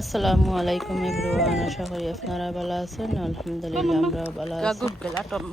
আসসালামু আলাইকুম এভরিওয়ান আশা করি আপনারা ভালো আছেন আলহামদুলিল্লাহ আমরাও ভালো আছি।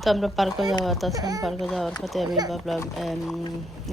তো আমরা পার্কে যাওয়া আসলাম পার্কে যাওয়ার পথে আমি ভাবলাম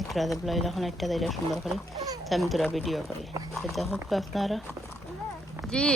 ইকরা দেবলা এখন একটা দিলে সুন্দর করে তো আমি তোরা ভিডিও করি। তো দেখো তো আপনারা। জি।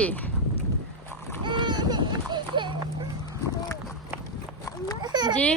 জি।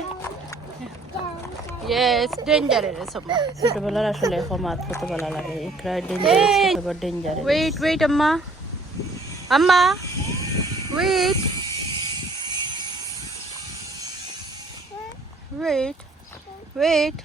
ইয়েস ডেঞ্জারেস ছোটবেলার আসলে কমাত কত ভালো লাগে ইকরা ডেঞ্জারেস ওয়েট ওয়েট আম্মা। আম্মা ওয়েট ওয়েট ওয়েট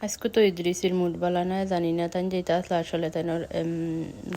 আজকে তো ইদ্রিসির মুড বালা না জানি না তাই যেটা আসলে আসলে তাই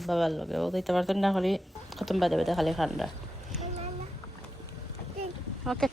বাবার লগে। ও দিতে পারতেন না খালি খতম বাদে বাদে খালি ঠান্ডা ওকে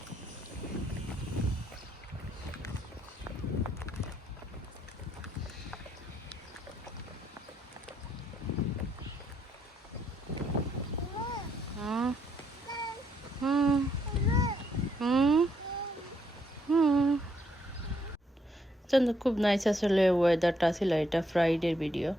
কিন্তু খুব নাইস আসলে ওয়েদারটা ছিল এটা ফ্রাইডের ভিডিও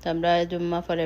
তো আমরা জুম্মা পরে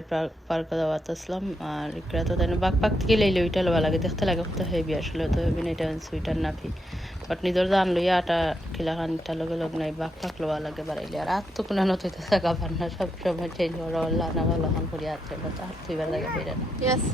পার্কে যাওয়াতে আসলাম আর ইকরা তো তাই বাঘ পাক থেকে লাইলে ওইটা লোবা লাগে। দেখতে লাগে কত হেভি আসলে তো হেভি এটা সুইটার নাফি বাট নিজের জান লইয়া আটা খিলা খান ইটা লগে লগ নাই বাঘ পাক লোবা লাগে বাড়াইলে। আর আর তো কোনো নতুন থাকা পার না সব সময় চেঞ্জ হওয়ার আল্লাহ না ভালো খান করি আর তো আর তুইবার লাগে বেরে না। ইয়েস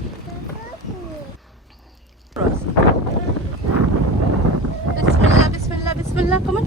বিসমিল্লাহ বিসমিল্লাহ বিসমিল্লাহ কমান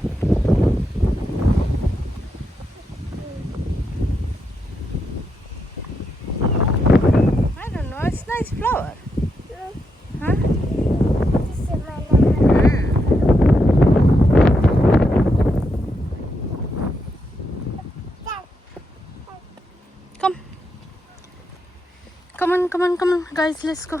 Come on, come on, come on, guys. Let's go.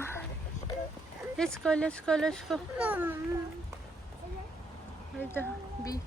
Let's go, let's go, let's go. Right there. Be.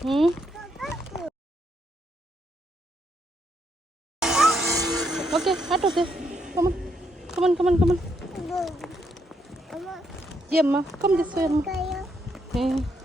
Hmm? Okay, of there. Come on. Come on, come on, come on. Yeah, Amma. Come this way, Amma. Hmm.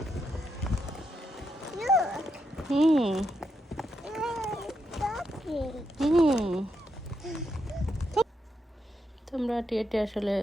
তোমরা টিয়েটে আসলে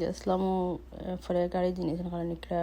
গেছিলামও পরে গাড়ি জিনিসেন কারণ একটা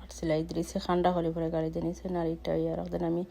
হটছিল ইদ্রিসে খান্ডা করে পরে গাড়ি জিনিসেন আর এটা ইয়ার একদিন আমি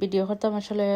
ভিডিও করতাম আসলে,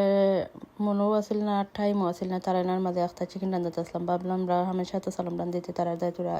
মনেও আছিল না টাইমও না তারা এনার মাঝে একটা চিকেন রান্ধাতে আসলাম, ভাবলাম রা, হামেশা তো সালাম তারা দেয় তোরা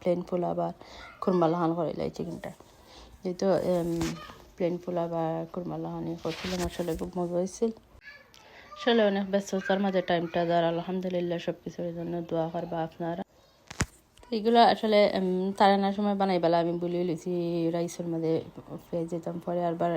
প্লেন পোলা বা খুরমা লাহান করিল এই চিকেনটা যেহেতু প্লেন পোলা বা খুরমা লাহানি করছিলাম, আসলে খুব মজা হয়েছিল। আসলে অনেক ব্যস্ততার মাঝে টাইমটা দেওয়ার, আলহামদুলিল্লাহ সব কিছুর জন্য দোয়া করবা আপনারা। এগুলো আসলে তারানার সময় বানাই বেলা আমি বলে লইছি, রাইসের মধ্যে পেয়ে যেতাম, পরে আরবার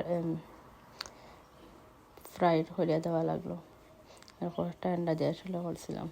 ফ্রাইড হলিয়া দেওয়া লাগল। এরপর ঠান্ডা দিয়ে আসলে করছিলাম।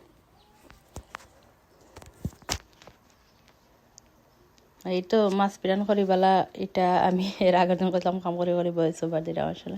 এই তো মাছ পিরান করি বেলা এটা আমি এর আগের দিন করলাম কাম করে করে বয়স ওভার দিলাম আসলে।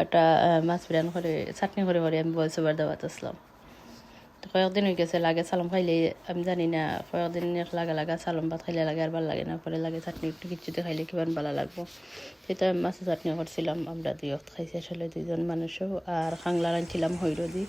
ওটা মাছ পিরান করে, চাটনি করে করে আমি বয়স ওভার দেওয়াতে আসলাম। তো কয়েকদিন হয়ে গেছে, লাগে সালম খাইলে, আমি জানি না, কয়েকদিন লাগা লাগা সালম ভাত খাইলে লাগে, আর ভালো লাগে না, পরে লাগে চাটনি একটু কিছুতে খাইলে কিমান ভালো লাগবো। সেটা আমি মাছের চাটনি করছিলাম, আমরা দুই অক্ত খাইছি আসলে দুইজন মানুষও, আর খাংলা রাঁধছিলাম হৈরদি।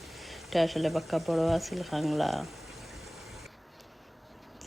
এটা আসলে বাক্কা বড় আছিল খাংলা।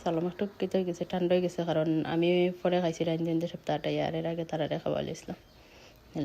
সালাম একটু কেটে গেছে? ঠান্ডা হয়ে গেছে কারণ আমি পরে খাইছি রান্ধেন যে সপ্তাহটাই আর এর আগে তারা খাওয়া লিসলাম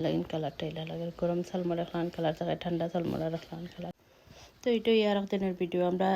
লাগিন কালারটা এলা লাগে। গরম সালমরা খান কালার থাকে ঠান্ডা সালমরা রাখলাম কালার তো এইটাই আর একদিনের ভিডিও আমরা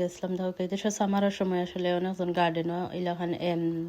গেছিলাম দেখো এই দেশের সামারের সময় আসলে অনেকজন গার্ডেনও এলাকান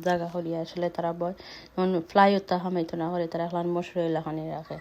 জায়গা হলিয়া আসলে তারা বয়, যেমন ফ্লাইওভারটা হামাইতো না হলে তারা এখন মশুর এলাকানে রাখে।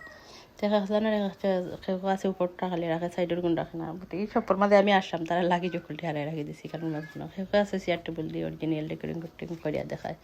আছে উপরটা খালি রাখে সাইডের গুণ রাখে না। বাট এই সবর মাঝে আমি আসলাম, তারা লাগি জকুলটি হারাই রাখি দিছি, কারণ কেউ আছে চেয়ার টেবিল দিয়ে অরিজিনাল ডেকোরেটিং টেকোরেটিং করিয়া দেখায়।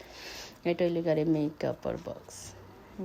এটা হইলে গাড়ি মেকআপর বক্স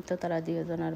তো তারা দুজন আর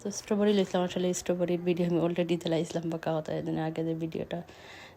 তো স্ট্রবেরি লিখলাম আসলে স্ট্রবেরির ভিডিও আমি অলরেডি দিলাইছিলাম বা কথা এদিন আগে যে ভিডিওটা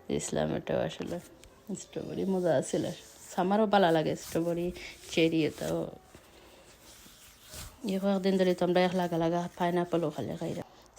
দিয়েছিলাম, এটাও আসলে স্ট্রবেরি মজা আছিল। আমারও ভালো লাগে স্ট্রবেরি চেরি এটাও। ইয়ে কয়েকদিন ধরে তো আমরা এক লাগা লাগা পাইনাপলও খালি খাই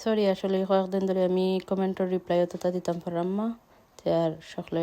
সরি আসলে কয়েকদিন ধরে আমি কমেন্টের রিপ্লাই অতটা দিতাম পারলাম না আর সকলে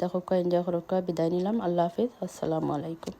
দেখো এনজয় করো বিদায় নিলাম। আল্লাহ হাফিজ। আসসালামু আলাইকুম।